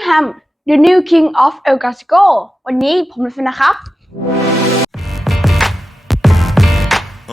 Bellingham the new king of El Clasico วันนี้ผมเป็นฟินนะครับ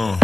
Uh.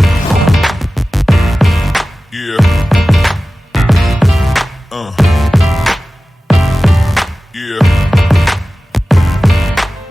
Yeah. Uh. Yeah.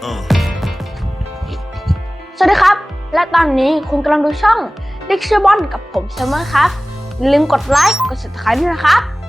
Uh. สวัสดีครับ และตอนนี้คุณกำลังดูช่อง d i c t i o n กับผมเซมเมอร์ครับอย่าลืมกดไลค์ กด subscribe ด้วยนะครับ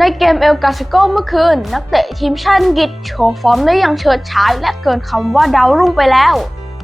ในเกมเอลกาซิโกเมื่อคืน นักเตะทีมชาติอังกฤษโชว์ฟอร์มได้อย่างเฉิดฉายและเกินคำว่าดาวรุ่งไปแล้ว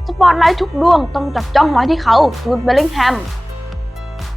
สปอตไลท์ทุกดวงต้องจับจ้องมาที่เขาจูดเบลลิงแฮม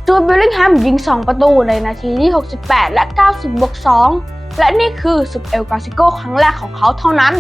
จูดเบลลิงแฮมยิง 2 ประตูในนาทีที่ 68 และ 90บวก2และนี่คือศึกเอลกาซิโกครั้งแรกของเขาเท่านั้น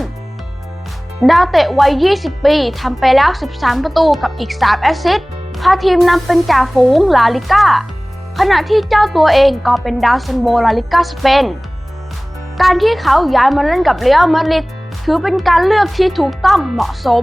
ดาวเตะวัย 20 ปีทำไปแล้ว 13 ประตูกับอีก 3 แอสซิสต์พาทีมนำเป็นจ่าฝูงลาลิก้า ขณะที่เจ้าตัวเองก็เป็นดาวซันโบลาลิก้าสเปน การที่เขาย้ายมาเล่นกับเรอัลมาดริดถือเป็นการเลือกที่ถูกต้องเหมาะสม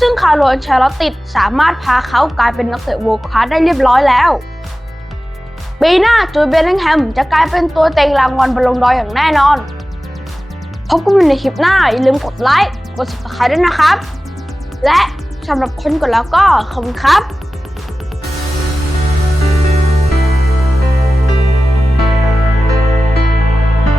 ซึ่งคาร์โลอันเชลติดสามารถพาเขากลายเป็นนักเตะโวลคลาสได้เรียบร้อยแล้วปีหน้าจูเบลลิงแฮมจะกลายเป็นตัวเต็งรางวัลบอลลงดอยอย่างแน่นอน พบกันใหม่ในคลิปหน้า อย่าลืมกดไลค์ กด subscribe ด้วยนะครับ และสำหรับคนกดแล้วก็ขอบคุณครับ